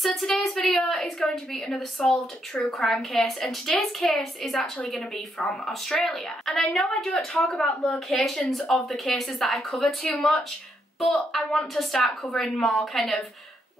So today's video is going to be another solved true crime case and today's case is actually going to be from Australia. And I know I don't talk about locations of the cases that I cover too much but I want to start covering more kind of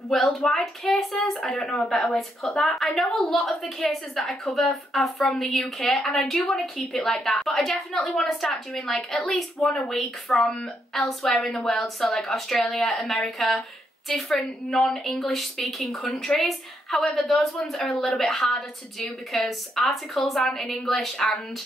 worldwide cases. I don't know a better way to put that. I know a lot of the cases that I cover are from the UK and I do want to keep it like that. But I definitely want to start doing like at least one a week from elsewhere in the world. So like Australia, America, different non-English speaking countries. However, those ones are a little bit harder to do because articles aren't in English and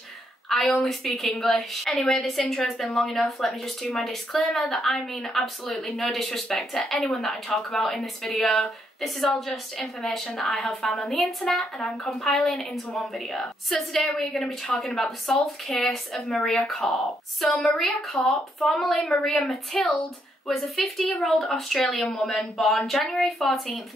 I only speak English. Anyway, this intro has been long enough. Let me just do my disclaimer that I mean absolutely no disrespect to anyone that I talk about in this video. This is all just information that I have found on the internet and I'm compiling into one video. So today we're going to be talking about the solved case of Maria Korp. So Maria Korp, formerly Maria Matilde, was a 50-year-old Australian woman born January 14th,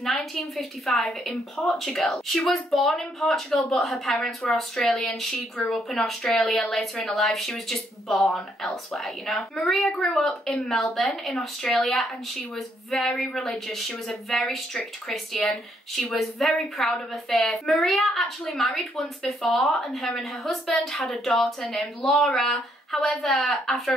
1955 in Portugal. She was born in Portugal but her parents were Australian. She grew up in Australia later in her life. She was just born elsewhere, you know. Maria grew up in Melbourne in Australia and she was very religious. She was a very strict Christian. She was very proud of her faith. Maria actually married once before and her and her husband had a daughter named Laura However, after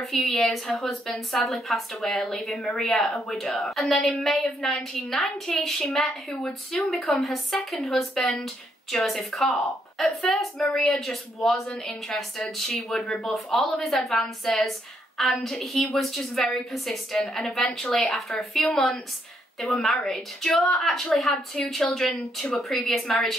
a few years, her husband sadly passed away, leaving Maria a widow. And then in May of 1990, she met who would soon become her second husband, Joseph Korp. At first, Maria just wasn't interested. She would rebuff all of his advances, and he was just very persistent. And eventually, after a few months, they were married. Joe actually had two children to a previous marriage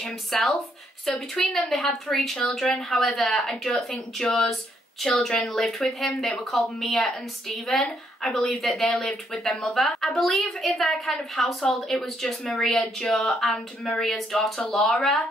himself, so between them they had three children. However, I don't think Joe's children lived with him. They were called Mia and Stephen. I believe that they lived with their mother. I believe in their kind of household it was just Maria, Joe and Maria's daughter Laura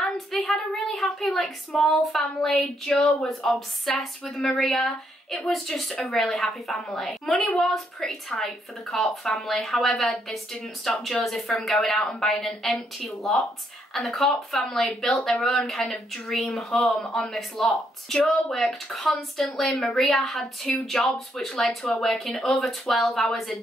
and they had a really happy like small family. Joe was obsessed with Maria. It was just a really happy family. Money was pretty tight for the Korp family, however this didn't stop Joseph from going out and buying an empty lot and the Korp family built their own kind of dream home on this lot. Joe worked constantly, Maria had two jobs which led to her working over 12 hours a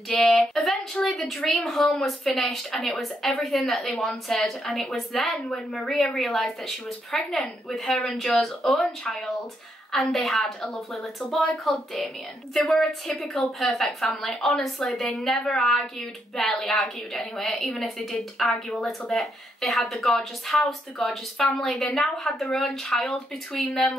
day. Eventually the dream home was finished and it was everything that they wanted and it was then when Maria realised that she was pregnant with her and Joe's own child and they had a lovely little boy called Damien. They were a typical perfect family. Honestly, they never argued, barely argued anyway, even if they did argue a little bit. They had the gorgeous house, the gorgeous family. They now had their own child between them,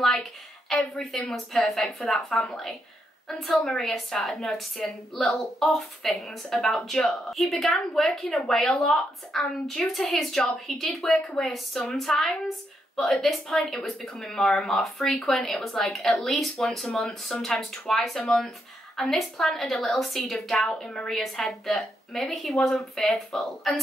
like everything was perfect for that family until Maria started noticing little off things about Joe. He began working away a lot and due to his job he did work away sometimes but at this point, it was becoming more and more frequent. It was like at least once a month, sometimes twice a month. And this planted a little seed of doubt in Maria's head that maybe he wasn't faithful. And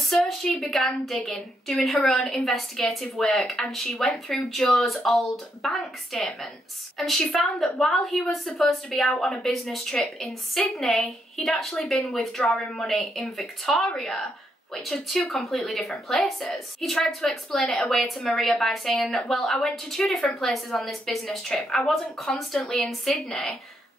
so she began digging, doing her own investigative work, and she went through Joe's old bank statements. And she found that while he was supposed to be out on a business trip in Sydney, he'd actually been withdrawing money in Victoria which are two completely different places. He tried to explain it away to Maria by saying, well, I went to two different places on this business trip. I wasn't constantly in Sydney,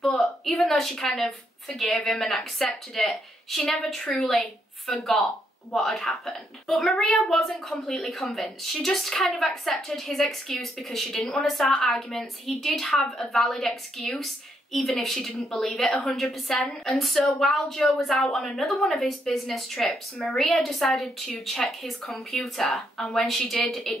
but even though she kind of forgave him and accepted it, she never truly forgot what had happened. But Maria wasn't completely convinced. She just kind of accepted his excuse because she didn't want to start arguments. He did have a valid excuse even if she didn't believe it 100%. And so while Joe was out on another one of his business trips, Maria decided to check his computer and when she did, it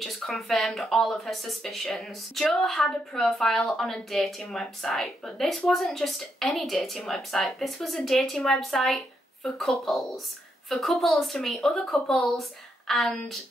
just confirmed all of her suspicions. Joe had a profile on a dating website, but this wasn't just any dating website, this was a dating website for couples. For couples to meet other couples and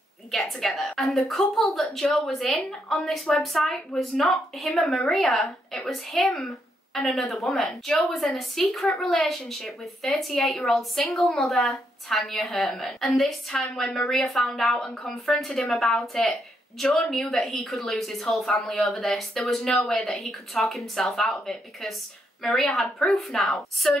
get together. And the couple that Joe was in on this website was not him and Maria, it was him and another woman. Joe was in a secret relationship with 38-year-old single mother Tania Herman. And this time when Maria found out and confronted him about it, Joe knew that he could lose his whole family over this. There was no way that he could talk himself out of it because Maria had proof now. So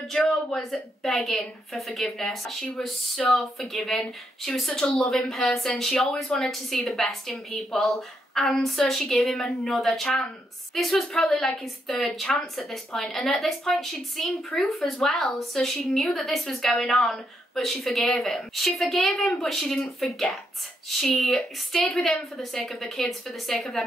Joe was begging for forgiveness. She was so forgiving. She was such a loving person. She always wanted to see the best in people and so she gave him another chance. This was probably like his third chance at this point and at this point she'd seen proof as well so she knew that this was going on but she forgave him. She forgave him, but she didn't forget. She stayed with him for the sake of the kids, for the sake of their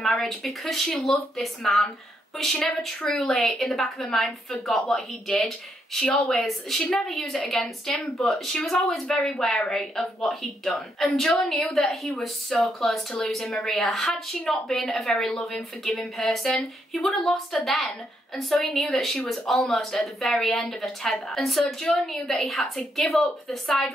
marriage, because she loved this man, but she never truly, in the back of her mind, forgot what he did she always, she'd never use it against him, but she was always very wary of what he'd done. And Joe knew that he was so close to losing Maria. Had she not been a very loving, forgiving person, he would have lost her then. And so he knew that she was almost at the very end of a tether. And so Joe knew that he had to give up the side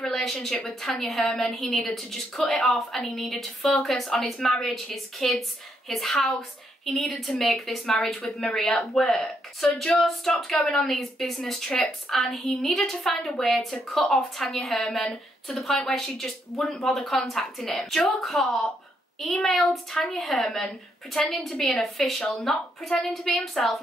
relationship with Tania Herman. He needed to just cut it off and he needed to focus on his marriage, his kids, his house, he needed to make this marriage with Maria work. So Joe stopped going on these business trips and he needed to find a way to cut off Tania Herman to the point where she just wouldn't bother contacting him. Joe Korp emailed Tania Herman pretending to be an official, not pretending to be himself,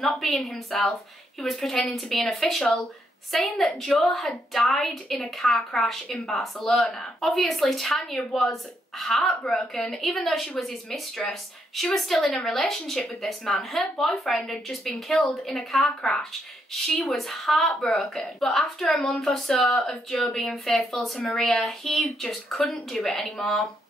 not being himself, he was pretending to be an official saying that Joe had died in a car crash in Barcelona. Obviously, Tania was heartbroken, even though she was his mistress. She was still in a relationship with this man. Her boyfriend had just been killed in a car crash. She was heartbroken. But after a month or so of Joe being faithful to Maria, he just couldn't do it anymore.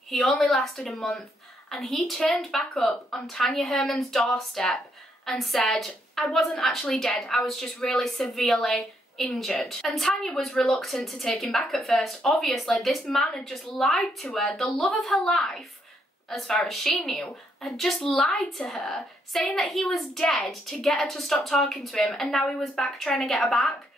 He only lasted a month and he turned back up on Tania Herman's doorstep and said, I wasn't actually dead, I was just really severely injured. And Tania was reluctant to take him back at first. Obviously, this man had just lied to her. The love of her life, as far as she knew, had just lied to her, saying that he was dead to get her to stop talking to him, and now he was back trying to get her back.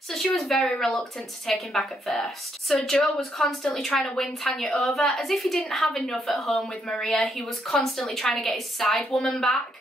So she was very reluctant to take him back at first. So Joe was constantly trying to win Tania over, as if he didn't have enough at home with Maria. He was constantly trying to get his side woman back,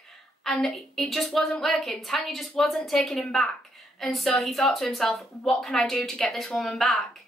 and it just wasn't working. Tania just wasn't taking him back. And so he thought to himself, what can I do to get this woman back?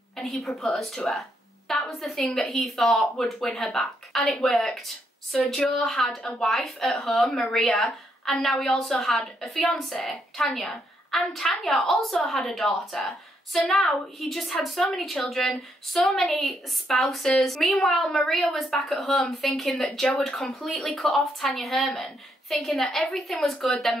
And he proposed to her. That was the thing that he thought would win her back. And it worked. So Joe had a wife at home, Maria, and now he also had a fiance, Tania. And Tania also had a daughter. So now he just had so many children, so many spouses. Meanwhile, Maria was back at home thinking that Joe had completely cut off Tania Herman, thinking that everything was good, their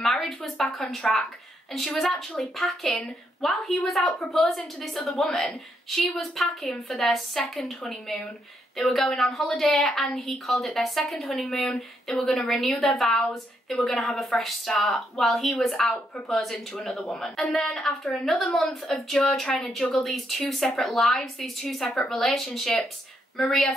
marriage was back on track, and she was actually packing while he was out proposing to this other woman she was packing for their second honeymoon. They were going on holiday and he called it their second honeymoon. They were going to renew their vows. They were going to have a fresh start while he was out proposing to another woman. And then after another month of joe trying to juggle these two separate lives these two separate relationships Maria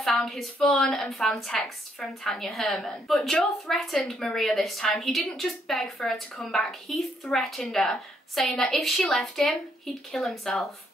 found his phone and found texts from Tania Herman. But Joe threatened Maria this time. He didn't just beg for her to come back, he threatened her, saying that if she left him, he'd kill himself.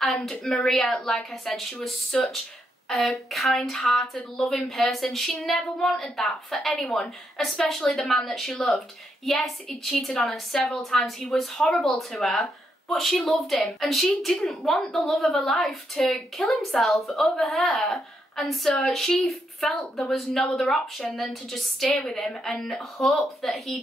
And Maria, like I said, she was such a kind-hearted, loving person. She never wanted that for anyone, especially the man that she loved. Yes, he cheated on her several times. He was horrible to her, but she loved him and she didn't want the love of her life to kill himself over her and so she felt there was no other option than to just stay with him and hope that he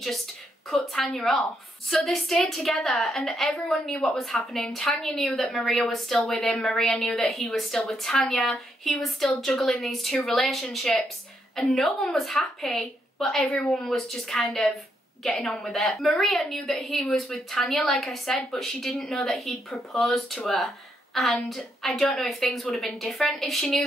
just cut Tania off. So they stayed together and everyone knew what was happening. Tania knew that Maria was still with him, Maria knew that he was still with Tania, he was still juggling these two relationships and no one was happy but everyone was just kind of getting on with it. Maria knew that he was with Tania, like I said, but she didn't know that he'd proposed to her. And I don't know if things would have been different if she knew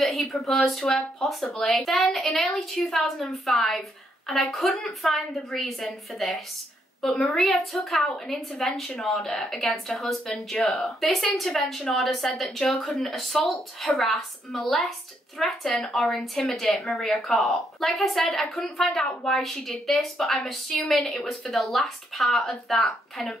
that he proposed to her, possibly. Then in early 2005, and I couldn't find the reason for this, but Maria took out an intervention order against her husband Joe. This intervention order said that Joe couldn't assault, harass, molest, threaten or intimidate Maria Korp. Like I said, I couldn't find out why she did this, but I'm assuming it was for the last part of that kind of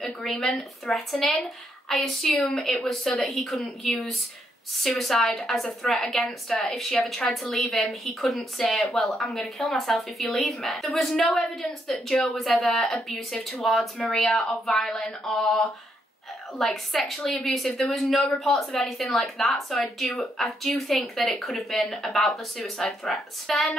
agreement, threatening. I assume it was so that he couldn't use suicide as a threat against her. If she ever tried to leave him, he couldn't say, well, I'm going to kill myself if you leave me. There was no evidence that Joe was ever abusive towards Maria or violent or uh, like sexually abusive. There was no reports of anything like that, so I do I do think that it could have been about the suicide threats. Then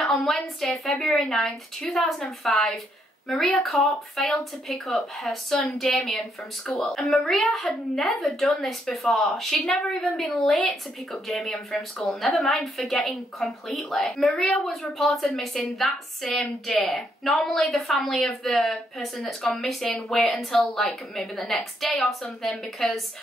on Wednesday, February 9th, 2005, Maria Korp failed to pick up her son Damien from school. And Maria had never done this before. She'd never even been late to pick up Damien from school, never mind forgetting completely. Maria was reported missing that same day. Normally the family of the person that's gone missing wait until like maybe the next day or something because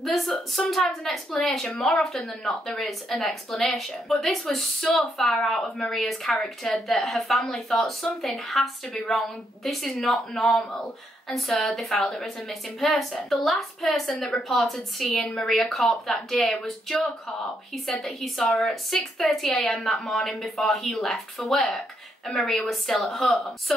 there's sometimes an explanation. More often than not, there is an explanation. But this was so far out of Maria's character that her family thought something has to be wrong. This is not normal. And so they filed her as a missing person. The last person that reported seeing Maria Korp that day was Joe Korp. He said that he saw her at 6.30am that morning before he left for work and Maria was still at home. So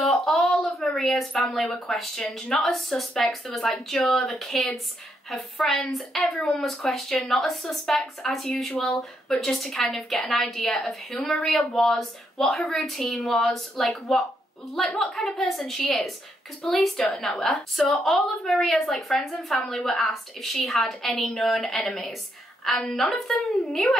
all of Maria's family were questioned, not as suspects, there was like Joe, the kids, her friends, everyone was questioned, not as suspects as usual, but just to kind of get an idea of who Maria was, what her routine was, like what like what kind of person she is because police don't know her. So all of Maria's like friends and family were asked if she had any known enemies and none of them knew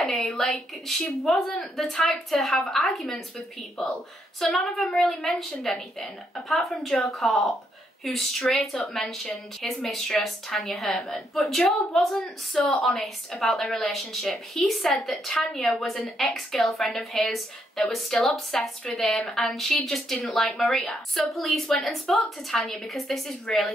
any. Like, she wasn't the type to have arguments with people, so none of them really mentioned anything, apart from Joe Korp, who straight up mentioned his mistress, Tania Herman. But Joe wasn't so honest about their relationship. He said that Tania was an ex-girlfriend of his that was still obsessed with him and she just didn't like Maria. So police went and spoke to Tania because this is really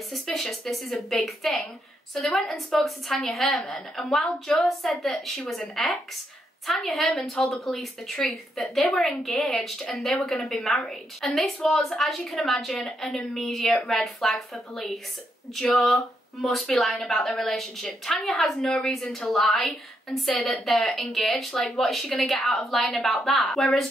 suspicious. This is a big thing. So they went and spoke to Tania Herman, and while Joe said that she was an ex, Tania Herman told the police the truth that they were engaged and they were going to be married. And this was, as you can imagine, an immediate red flag for police. Joe must be lying about their relationship. Tania has no reason to lie and say that they're engaged. Like, what is she going to get out of lying about that? Whereas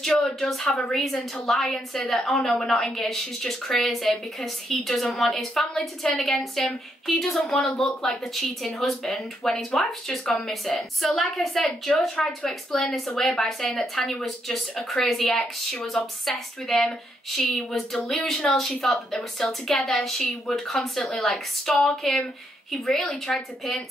Joe does have a reason to lie and say that, oh no, we're not engaged, she's just crazy because he doesn't want his family to turn against him. He doesn't want to look like the cheating husband when his wife's just gone missing. So, like I said, Joe tried to explain this away by saying that Tania was just a crazy ex. She was obsessed with him. She was delusional. She thought that they were still together. She would constantly like stalk him. He really tried to paint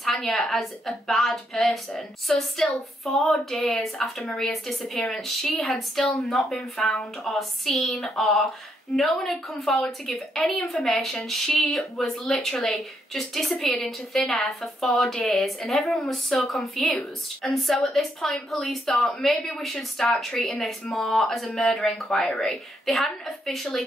Tania as a bad person. So still, four days after Maria's disappearance, she had still not been found or seen or no one had come forward to give any information. She was literally just disappeared into thin air for four days and everyone was so confused. And so at this point police thought maybe we should start treating this more as a murder inquiry. They hadn't officially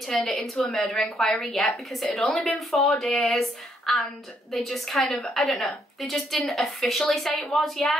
turned it into a murder inquiry yet because it had only been four days and they just kind of, I don't know, they just didn't officially say it was yet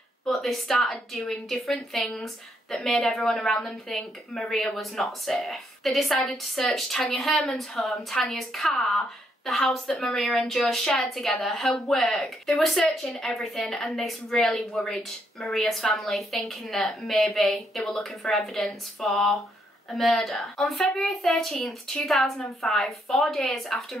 but they started doing different things that made everyone around them think Maria was not safe. They decided to search Tania Herman's home, Tania's car, the house that Maria and Joe shared together, her work. They were searching everything and this really worried Maria's family, thinking that maybe they were looking for evidence for a murder. On February 13th, 2005, four days after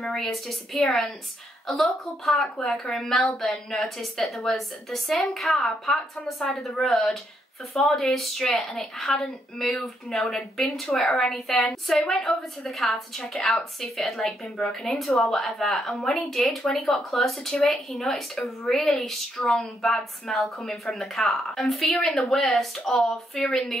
Maria's disappearance, a local park worker in Melbourne noticed that there was the same car parked on the side of the road for four days straight and it hadn't moved, no one had been to it or anything. So he went over to the car to check it out to see if it had like been broken into or whatever and when he did, when he got closer to it, he noticed a really strong bad smell coming from the car. And fearing the worst or fearing the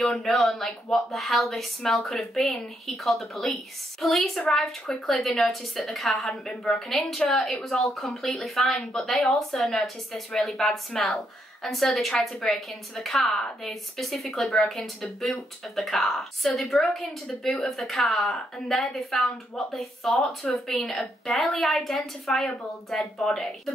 unknown, like what the hell this smell could have been, he called the police. Police arrived quickly, they noticed that the car hadn't been broken into, it was all completely fine, but they also noticed this really bad smell and so they tried to break into the car. They specifically broke into the boot of the car. So they broke into the boot of the car and there they found what they thought to have been a barely identifiable dead body. The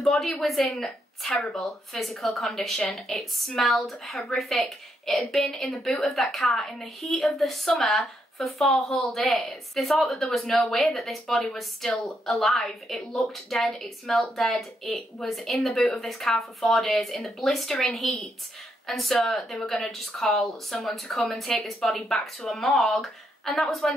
body was in terrible physical condition. It smelled horrific. It had been in the boot of that car in the heat of the summer for four whole days. They thought that there was no way that this body was still alive. It looked dead, it smelt dead, it was in the boot of this car for four days in the blistering heat and so they were going to just call someone to come and take this body back to a morgue and that was when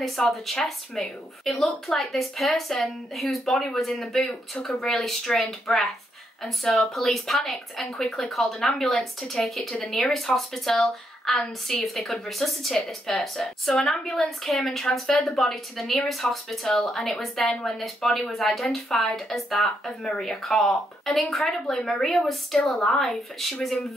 they saw the chest move. It looked like this person whose body was in the boot took a really strained breath and so police panicked and quickly called an ambulance to take it to the nearest hospital and see if they could resuscitate this person. So an ambulance came and transferred the body to the nearest hospital and it was then when this body was identified as that of Maria Korp. And incredibly, Maria was still alive. She was in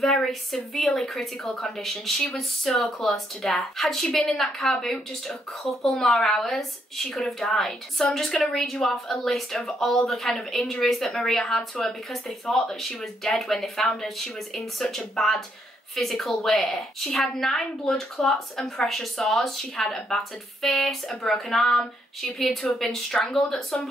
very severely critical condition. She was so close to death. Had she been in that car boot just a couple more hours, she could have died. So I'm just going to read you off a list of all the kind of injuries that Maria had to her because they thought that she was dead when they found her. She was in such a bad physical way. She had nine blood clots and pressure sores. She had a battered face, a broken arm. She appeared to have been strangled at some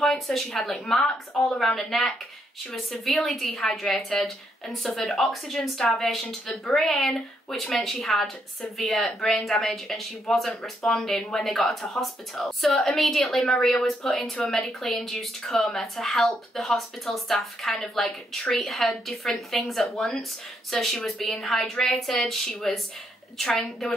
point, so she had like marks all around her neck. She was severely dehydrated and suffered oxygen starvation to the brain, which meant she had severe brain damage and she wasn't responding when they got her to hospital. So immediately Maria was put into a medically induced coma to help the hospital staff kind of like treat her different things at once. So she was being hydrated, she was trying they were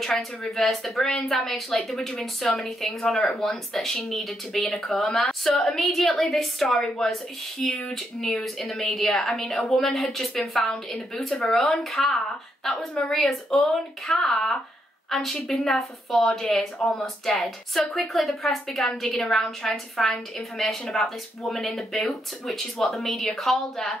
trying to reverse the brain damage like they were doing so many things on her at once that she needed to be in a coma so immediately this story was huge news in the media i mean a woman had just been found in the boot of her own car that was maria's own car and she'd been there for four days, almost dead. So quickly the press began digging around trying to find information about this woman in the boot, which is what the media called her,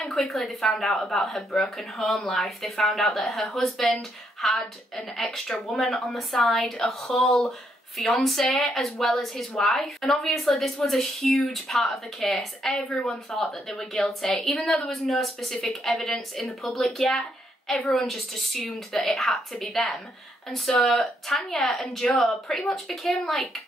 and quickly they found out about her broken home life. They found out that her husband had an extra woman on the side, a whole fiance as well as his wife. And obviously this was a huge part of the case. Everyone thought that they were guilty. Even though there was no specific evidence in the public yet, everyone just assumed that it had to be them. And so Tania and Joe pretty much became like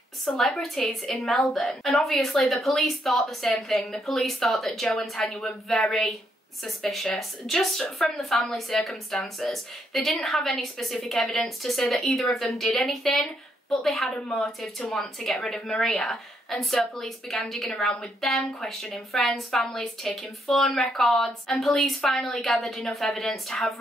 celebrities in Melbourne. And obviously the police thought the same thing. The police thought that Joe and Tania were very suspicious, just from the family circumstances. They didn't have any specific evidence to say that either of them did anything, but they had a motive to want to get rid of Maria. And so police began digging around with them, questioning friends, families, taking phone records, and police finally gathered enough evidence to have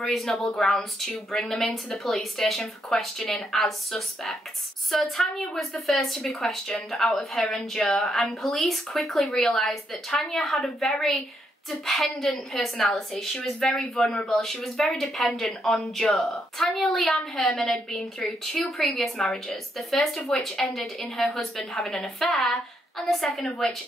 reasonable grounds to bring them into the police station for questioning as suspects. So Tania was the first to be questioned out of her and Joe, and police quickly realised that Tania had a very dependent personality. She was very vulnerable. She was very dependent on Joe. Tania Leanne Herman had been through two previous marriages, the first of which ended in her husband having an affair, and the second of which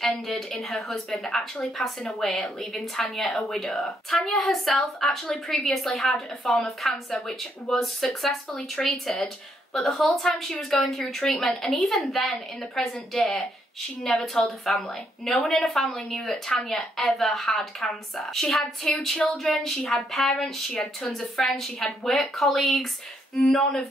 ended in her husband actually passing away, leaving Tania a widow. Tania herself actually previously had a form of cancer which was successfully treated, but the whole time she was going through treatment, and even then in the present day, she never told her family. No one in her family knew that Tania ever had cancer. She had two children, she had parents, she had tons of friends, she had work colleagues. None of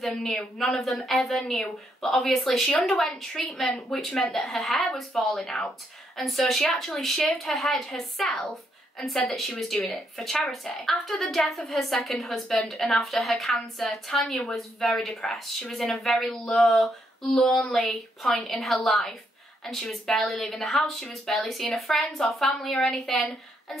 them knew. None of them ever knew. But obviously she underwent treatment which meant that her hair was falling out. And so she actually shaved her head herself and said that she was doing it for charity. After the death of her second husband and after her cancer, Tania was very depressed. She was in a very low, lonely point in her life and she was barely leaving the house, she was barely seeing her friends or family or anything, and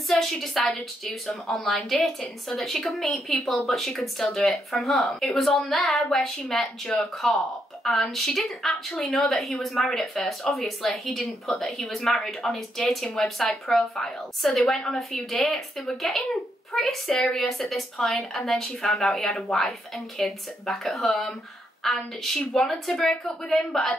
so she decided to do some online dating so that she could meet people but she could still do it from home. It was on there where she met Joe Korp and she didn't actually know that he was married at first. Obviously, he didn't put that he was married on his dating website profile. So they went on a few dates, they were getting pretty serious at this point and then she found out he had a wife and kids back at home and she wanted to break up with him but at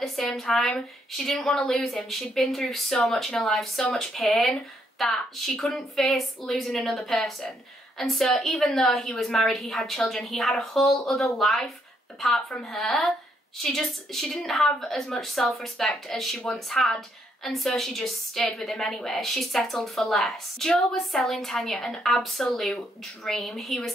the same time she didn't want to lose him. She'd been through so much in her life so much pain that she couldn't face losing another person. And so even though he was married he had children he had a whole other life apart from her she just she didn't have as much self-respect as she once had and so she just stayed with him anyway. She settled for less. Joe was selling Tania an absolute dream. He was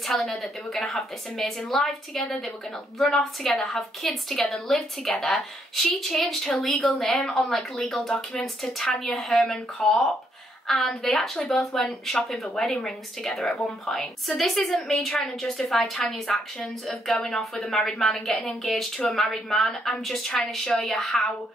telling her that they were going to have this amazing life together, they were going to run off together, have kids together, live together. She changed her legal name on like legal documents to Tania Herman Korp and they actually both went shopping for wedding rings together at one point. So this isn't me trying to justify Tania's actions of going off with a married man and getting engaged to a married man. I'm just trying to show you how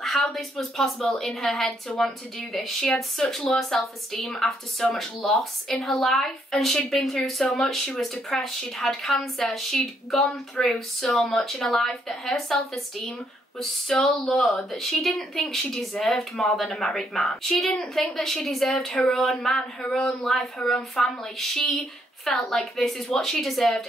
how this was possible in her head to want to do this. She had such low self-esteem after so much loss in her life and she'd been through so much. She was depressed, she'd had cancer, she'd gone through so much in her life that her self-esteem was so low that she didn't think she deserved more than a married man. She didn't think that she deserved her own man, her own life, her own family. She felt like this is what she deserved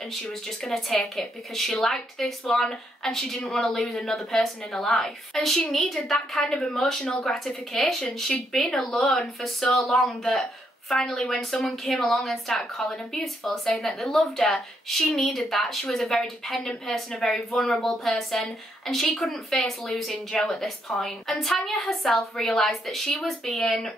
and she was just going to take it because she liked this one and she didn't want to lose another person in her life. And she needed that kind of emotional gratification. She'd been alone for so long that finally when someone came along and started calling her beautiful, saying that they loved her, she needed that. She was a very dependent person, a very vulnerable person, and she couldn't face losing Joe at this point. And Tania herself realised that she was being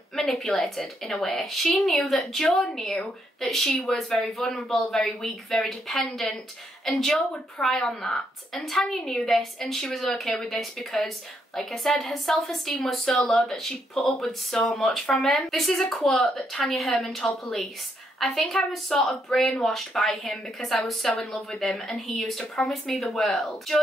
manipulated in a way. She knew that Joe knew that she was very vulnerable, very weak, very dependent, and Joe would pry on that. And Tania knew this and she was okay with this because, like I said, her self-esteem was so low that she put up with so much from him. This is a quote that Tania Herman told police. I think I was sort of brainwashed by him because I was so in love with him and he used to promise me the world. Joe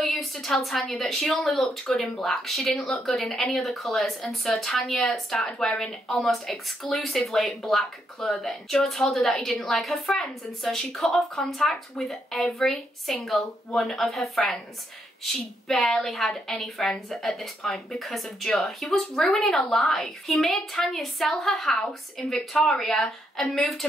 used to tell Tania that she only looked good in black. She didn't look good in any other colours and so Tania started wearing almost exclusively black clothing. Joe told her that he didn't like her friends and so she cut off contact with every single one of her friends. She barely had any friends at this point because of Joe. He was ruining her life. He made Tania sell her house in Victoria and move to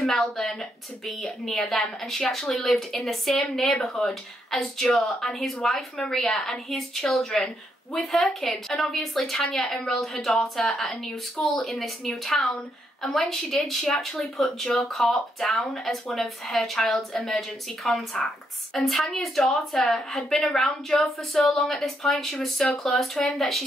Melbourne to be near them and she actually lived in the same neighbourhood as Joe and his wife Maria and his children with her kid. And obviously Tania enrolled her daughter at a new school in this new town and when she did, she actually put Joe Korp down as one of her child's emergency contacts. And Tania's daughter had been around Joe for so long at this point, she was so close to him that she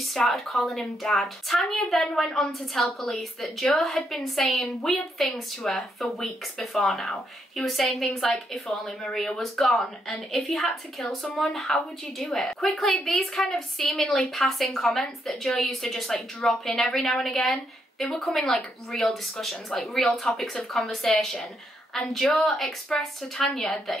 started calling him dad. Tania then went on to tell police that Joe had been saying weird things to her for weeks before now. He was saying things like, if only Maria was gone, and if you had to kill someone, how would you do it? Quickly, these kind of seemingly passing comments that Joe used to just like drop in every now and again they were coming like real discussions, like real topics of conversation. And Joe expressed to Tania that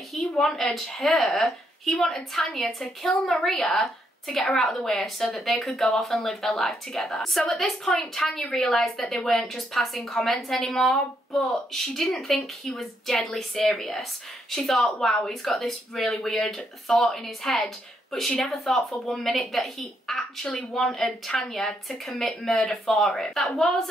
he wanted her, he wanted Tania to kill Maria to get her out of the way so that they could go off and live their life together. So at this point, Tania realised that they weren't just passing comments anymore, but she didn't think he was deadly serious. She thought, wow, he's got this really weird thought in his head, but she never thought for one minute that he actually wanted Tania to commit murder for him. That was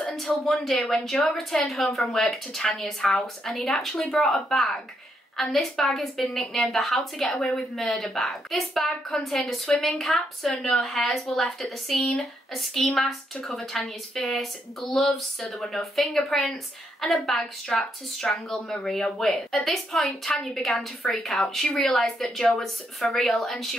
until one day when Joe returned home from work to Tania's house and he'd actually brought a bag and this bag has been nicknamed the How to Get Away with Murder bag. This bag contained a swimming cap so no hairs were left at the scene, a ski mask to cover Tania's face, gloves so there were no fingerprints, and a bag strap to strangle Maria with. At this point, Tania began to freak out. She realised that Joe was for real and she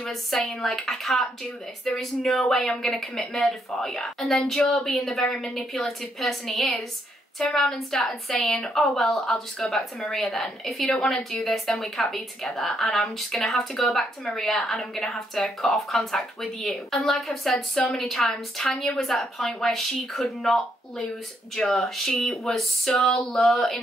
was saying like, I can't do this. There is no way I'm going to commit murder for you. And then Joe, being the very manipulative person he is, turned around and started saying, oh, well, I'll just go back to Maria then. If you don't want to do this, then we can't be together. And I'm just going to have to go back to Maria and I'm going to have to cut off contact with you. And like I've said so many times, Tania was at a point where she could not lose Joe. She was so low in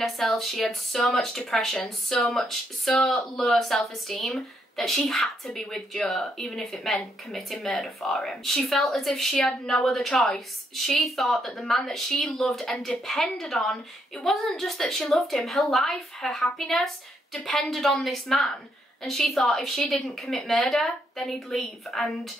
herself. She had so much depression, so much, so low self-esteem that she had to be with Joe, even if it meant committing murder for him. She felt as if she had no other choice. She thought that the man that she loved and depended on, it wasn't just that she loved him, her life, her happiness depended on this man. And she thought if she didn't commit murder, then he'd leave and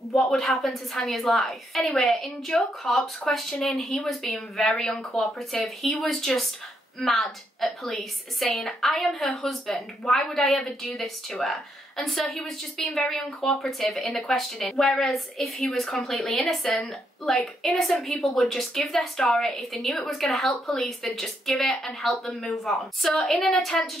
what would happen to Tania's life. Anyway, in Joe Korp's questioning, he was being very uncooperative. He was just mad at police saying, I am her husband, why would I ever do this to her? And so he was just being very uncooperative in the questioning. Whereas if he was completely innocent, like innocent people would just give their story. If they knew it was going to help police, they'd just give it and help them move on. So in an attempt to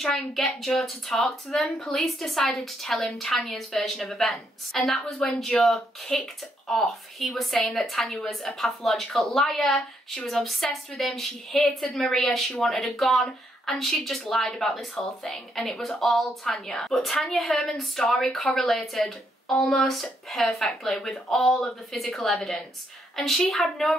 try and get Joe to talk to them, police decided to tell him Tania's version of events. And that was when Joe kicked off. He was saying that Tania was a pathological liar, she was obsessed with him, she hated Maria, she wanted her gone, and she'd just lied about this whole thing, and it was all Tania. But Tania Herman's story correlated almost perfectly with all of the physical evidence, and she had no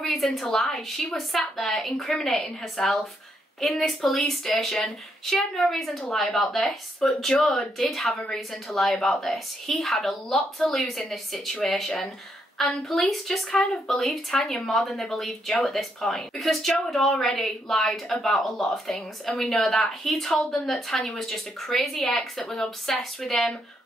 reason to lie. She was sat there incriminating herself in this police station. She had no reason to lie about this, but Joe did have a reason to lie about this. He had a lot to lose in this situation, and police just kind of believed Tania more than they believed Joe at this point. Because Joe had already lied about a lot of things, and we know that. He told them that Tania was just a crazy ex that was obsessed with him,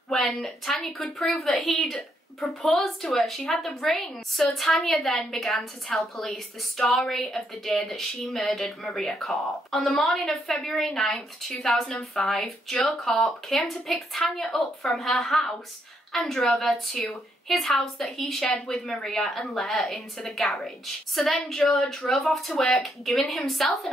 when Tania could prove that he'd proposed to her, she had the ring. So Tania then began to tell police the story of the day that she murdered Maria Korp. On the morning of February 9th, 2005, Joe Korp came to pick Tania up from her house and drove her to his house that he shared with Maria and let her into the garage. So then Joe drove off to work, giving himself an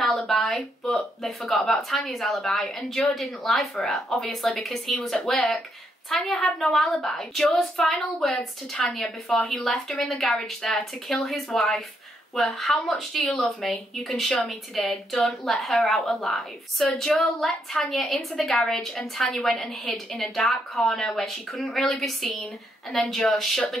alibi, but they forgot about Tania's alibi, and Joe didn't lie for her, obviously because he was at work. Tania had no alibi. Joe's final words to Tania before he left her in the garage there to kill his wife were how much do you love me? You can show me today. Don't let her out alive. So Joe let Tania into the garage and Tania went and hid in a dark corner where she couldn't really be seen and then Joe shut the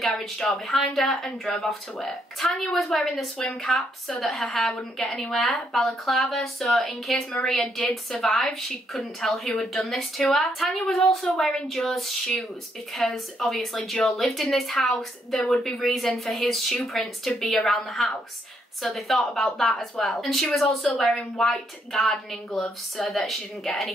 garage door behind her and drove off to work. Tania was wearing the swim cap so that her hair wouldn't get anywhere, balaclava so in case Maria did survive she couldn't tell who had done this to her. Tania was also wearing Joe's shoes because obviously Joe lived in this house, there would be reason for his shoe prints to be around the house. So they thought about that as well. And she was also wearing white gardening gloves so that she didn't get any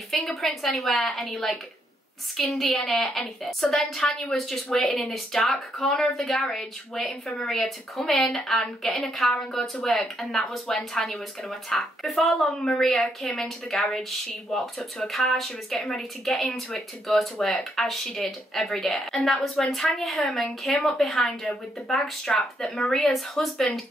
fingerprints anywhere, any like skin DNA, anything. So then Tania was just waiting in this dark corner of the garage, waiting for Maria to come in and get in a car and go to work, and that was when Tania was going to attack. Before long, Maria came into the garage, she walked up to a car, she was getting ready to get into it to go to work, as she did every day. And that was when Tania Herman came up behind her with the bag strap that Maria's husband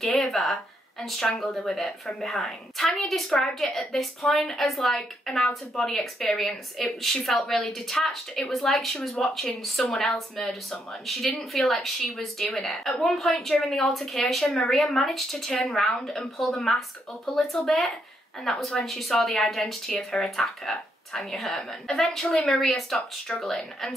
gave her and strangled her with it from behind. Tania described it at this point as like an out of body experience. It, she felt really detached. It was like she was watching someone else murder someone. She didn't feel like she was doing it. At one point during the altercation, Maria managed to turn round and pull the mask up a little bit and that was when she saw the identity of her attacker. Tania Herman. Eventually Maria stopped struggling and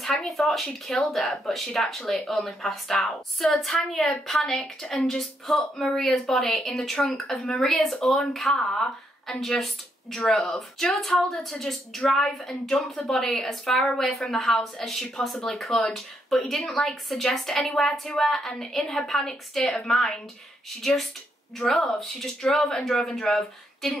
Tania thought she'd killed her but she'd actually only passed out. So Tania panicked and just put Maria's body in the trunk of Maria's own car and just drove. Joe told her to just drive and dump the body as far away from the house as she possibly could, but he didn't like suggest anywhere to her and in her panic state of mind, she just drove. She just drove and drove and drove didn't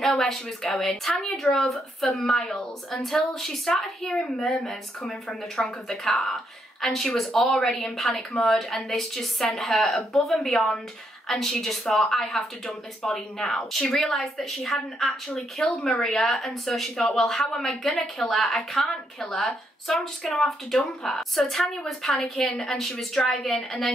know where she was going. Tania drove for miles until she started hearing murmurs coming from the trunk of the car and she was already in panic mode and this just sent her above and beyond and she just thought, I have to dump this body now. She realised that she hadn't actually killed Maria and so she thought, well, how am I gonna kill her? I can't kill her, so I'm just gonna have to dump her. So Tania was panicking and she was driving and then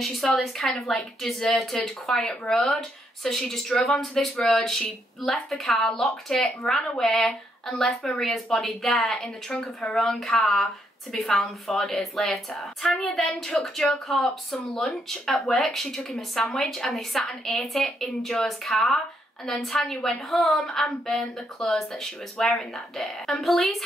she saw this kind of like deserted, quiet road. So she just drove onto this road, she left the car, locked it, ran away and left Maria's body there in the trunk of her own car to be found four days later. Tania then took Joe Korp some lunch at work. She took him a sandwich and they sat and ate it in Joe's car and then Tania went home and burnt the clothes that she was wearing that day. And police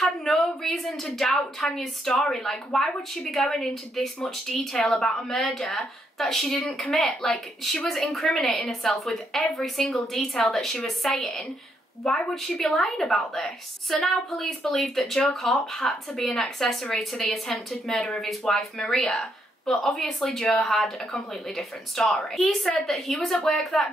had no reason to doubt Tania's story. Like, why would she be going into this much detail about a murder that she didn't commit? Like, she was incriminating herself with every single detail that she was saying why would she be lying about this? So now police believe that Joe Korp had to be an accessory to the attempted murder of his wife Maria, but obviously Joe had a completely different story. He said that he was at work that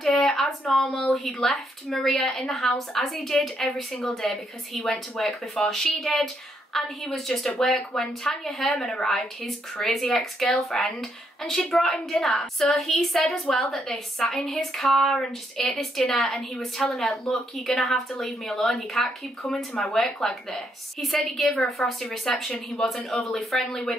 day as normal, he'd left Maria in the house as he did every single day because he went to work before she did and he was just at work when Tania Herman arrived, his crazy ex-girlfriend, and she'd brought him dinner. So he said as well that they sat in his car and just ate this dinner and he was telling her, look, you're gonna have to leave me alone, you can't keep coming to my work like this. He said he gave her a frosty reception, he wasn't overly friendly with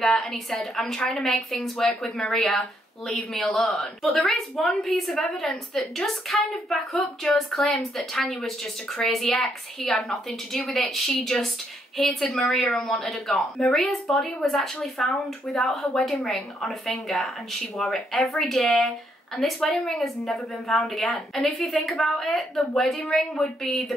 her, and he said, I'm trying to make things work with Maria, leave me alone. But there is one piece of evidence that does kind of back up Joe's claims that Tania was just a crazy ex, he had nothing to do with it, she just hated Maria and wanted her gone. Maria's body was actually found without her wedding ring on a finger and she wore it every day and this wedding ring has never been found again. And if you think about it, the wedding ring would be the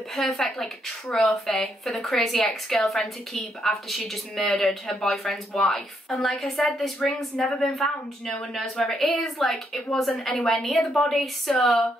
perfect like trophy for the crazy ex-girlfriend to keep after she just murdered her boyfriend's wife. And like I said, this ring's never been found. No one knows where it is, like it wasn't anywhere near the body, so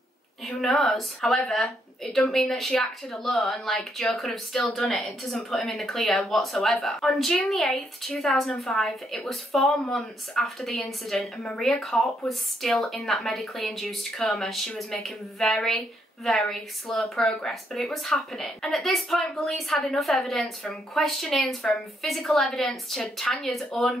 who knows? However, it don't mean that she acted alone, like Joe could have still done it, it doesn't put him in the clear whatsoever. On June the 8th, 2005, it was four months after the incident and Maria Korp was still in that medically induced coma. She was making very, very slow progress, but it was happening. And at this point, police had enough evidence from questionings, from physical evidence to Tania's own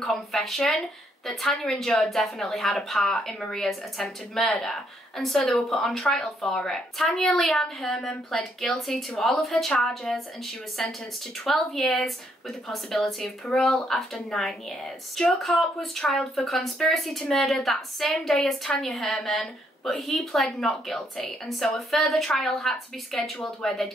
confession that Tania and Joe definitely had a part in Maria's attempted murder, and so they were put on trial for it. Tania Leanne Herman pled guilty to all of her charges and she was sentenced to 12 years with the possibility of parole after 9 years. Joe Korp was trialed for conspiracy to murder that same day as Tania Herman, but he pled not guilty, and so a further trial had to be scheduled where they'd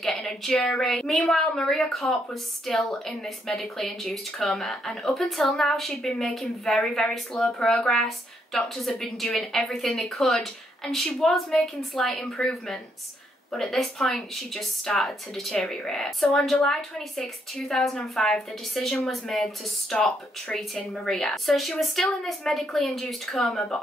get in a jury. Meanwhile, Maria Korp was still in this medically induced coma, and up until now, she'd been making very, very slow progress. Doctors had been doing everything they could, and she was making slight improvements but at this point she just started to deteriorate. So on July 26, 2005, the decision was made to stop treating Maria. So she was still in this medically induced coma, but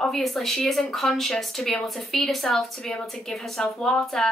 obviously she isn't conscious to be able to feed herself, to be able to give herself water,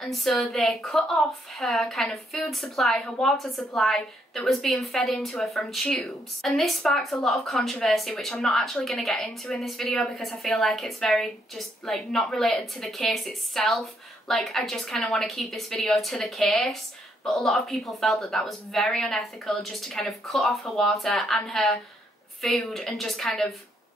and so they cut off her kind of food supply, her water supply that was being fed into her from tubes. And this sparked a lot of controversy, which I'm not actually going to get into in this video because I feel like it's very just like not related to the case itself. Like I just kind of want to keep this video to the case. But a lot of people felt that that was very unethical just to kind of cut off her water and her food and just kind of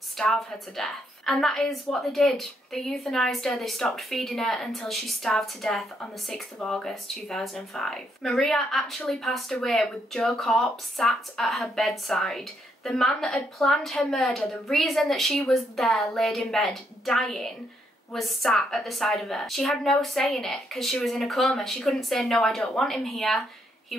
starve her to death. And that is what they did. They euthanised her, they stopped feeding her until she starved to death on the 6th of August 2005. Maria actually passed away with Joe Korp sat at her bedside. The man that had planned her murder, the reason that she was there laid in bed dying, was sat at the side of her. She had no say in it because she was in a coma. She couldn't say, no, I don't want him here. He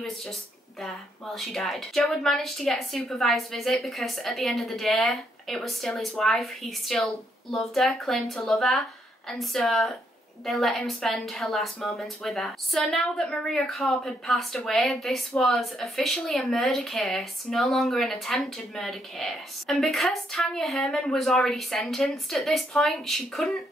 was just there while she died. Joe had managed to get a supervised visit because at the end of the day, it was still his wife. He still loved her, claimed to love her, and so they let him spend her last moments with her. So now that Maria Korp had passed away, this was officially a murder case, no longer an attempted murder case. And because Tania Herman was already sentenced at this point, she couldn't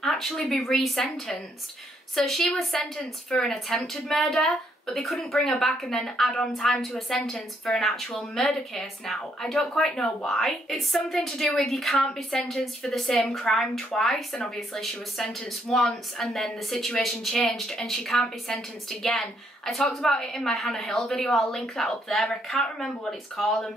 actually be re-sentenced. So she was sentenced for an attempted murder, but they couldn't bring her back and then add on time to a sentence for an actual murder case now. I don't quite know why. It's something to do with you can't be sentenced for the same crime twice, and obviously she was sentenced once and then the situation changed and she can't be sentenced again. I talked about it in my Hannah Hill video, I'll link that up there. I can't remember what it's called, I'm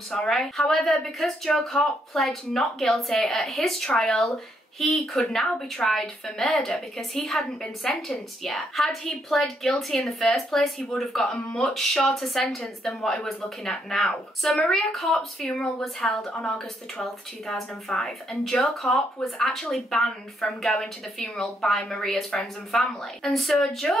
sorry. However, because Joe Korp pled not guilty at his trial, he could now be tried for murder because he hadn't been sentenced yet. Had he pled guilty in the first place, he would have got a much shorter sentence than what he was looking at now. So Maria Korp's funeral was held on August the 12th, 2005, and Joe Korp was actually banned from going to the funeral by Maria's friends and family. And so Joe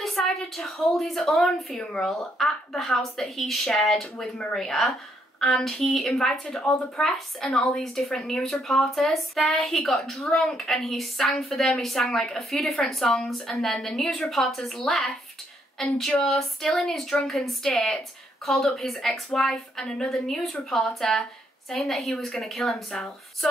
decided to hold his own funeral at the house that he shared with Maria and he invited all the press and all these different news reporters. There he got drunk and he sang for them, he sang like a few different songs and then the news reporters left and Joe, still in his drunken state, called up his ex-wife and another news reporter saying that he was going to kill himself. So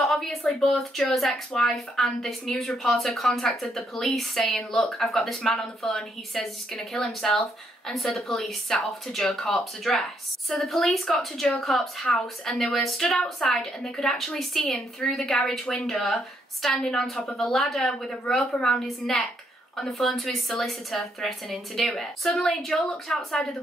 obviously both Joe's ex-wife and this news reporter contacted the police saying, look, I've got this man on the phone, he says he's going to kill himself, and so the police set off to Joe Korp's address. So the police got to Joe Korp's house and they were stood outside and they could actually see him through the garage window, standing on top of a ladder with a rope around his neck, on the phone to his solicitor threatening to do it. Suddenly Joe looked outside of the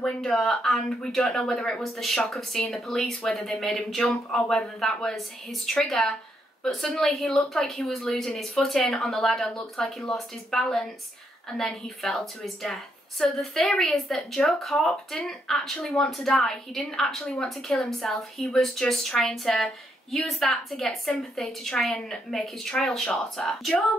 window and we don't know whether it was the shock of seeing the police, whether they made him jump or whether that was his trigger, but suddenly he looked like he was losing his footing on the ladder, looked like he lost his balance and then he fell to his death. So the theory is that Joe Korp didn't actually want to die. He didn't actually want to kill himself. He was just trying to use that to get sympathy to try and make his trial shorter. Joe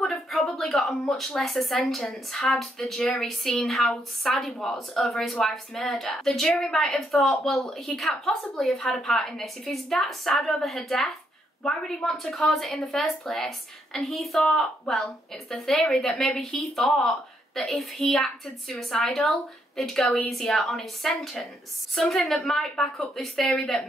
would have probably got a much lesser sentence had the jury seen how sad he was over his wife's murder. The jury might have thought, well, he can't possibly have had a part in this. If he's that sad over her death, why would he want to cause it in the first place? And he thought, well, it's the theory that maybe he thought that if he acted suicidal, they'd go easier on his sentence. Something that might back up this theory that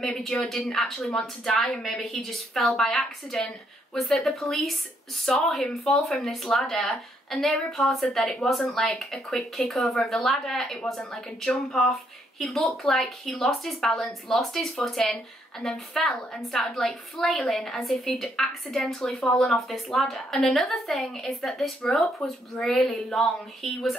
maybe Joe didn't actually want to die and maybe he just fell by accident was that the police saw him fall from this ladder and they reported that it wasn't like a quick kick over of the ladder, it wasn't like a jump off. He looked like he lost his balance, lost his footing, and then fell and started like flailing as if he'd accidentally fallen off this ladder. And another thing is that this rope was really long. He was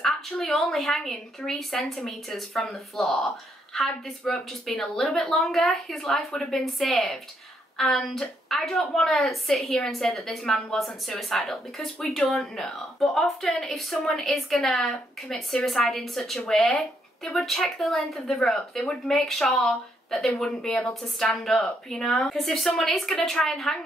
actually only hanging three centimetres from the floor. Had this rope just been a little bit longer, his life would have been saved. And I don't want to sit here and say that this man wasn't suicidal because we don't know. But often if someone is to commit suicide in such a way, they would check the length of the rope. They would make sure that they wouldn't be able to stand up, you know? Because if someone is to try and hang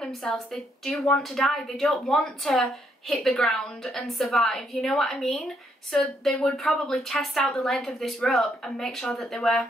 themselves, they do want to die. They don't want to hit the ground and survive, you know what I mean? So they would probably test out the length of this rope and make sure that they were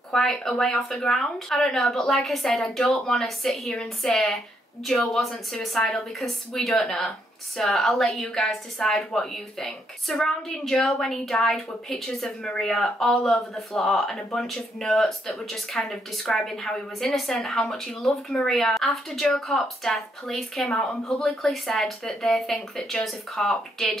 quite a way off the ground. I don't know, but like I said, I don't want to sit here and say Joe wasn't suicidal because we don't know. So I'll let you guys decide what you think. Surrounding Joe when he died were pictures of Maria all over the floor and a bunch of notes that were just kind of describing how he was innocent, how much he loved Maria. After Joe Korp's death, police came out and publicly said that they think that Joseph Korp did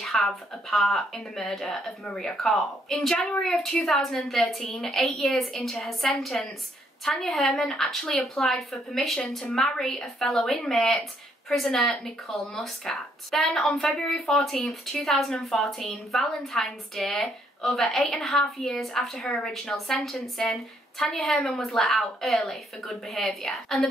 have a part in the murder of Maria Korp. In January of 2013, eight years into her sentence, Tania Herman actually applied for permission to marry a fellow inmate prisoner Nicole Muscat. Then on February 14th, 2014, Valentine's Day, over eight and a half years after her original sentencing, Tania Herman was let out early for good behaviour. And the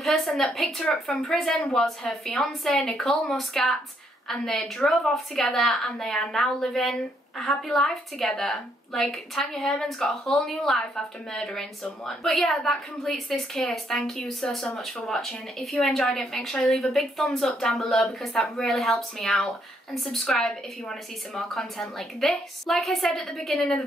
person that picked her up from prison was her fiance Nicole Muscat, and they drove off together and they are now living a happy life together. Like, Tania Herman's got a whole new life after murdering someone. But yeah, that completes this case. Thank you so, so much for watching. If you enjoyed it, make sure you leave a big thumbs up down below because that really helps me out. And subscribe if you want to see some more content like this. Like I said at the beginning of the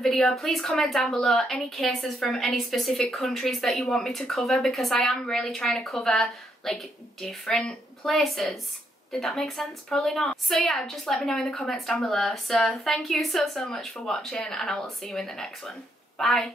video, please comment down below any cases from any specific countries that you want me to cover because I am really trying to cover, like, different places. Did that make sense? Probably not. So yeah, just let me know in the comments down below. So thank you so, so much for watching and I will see you in the next one. Bye.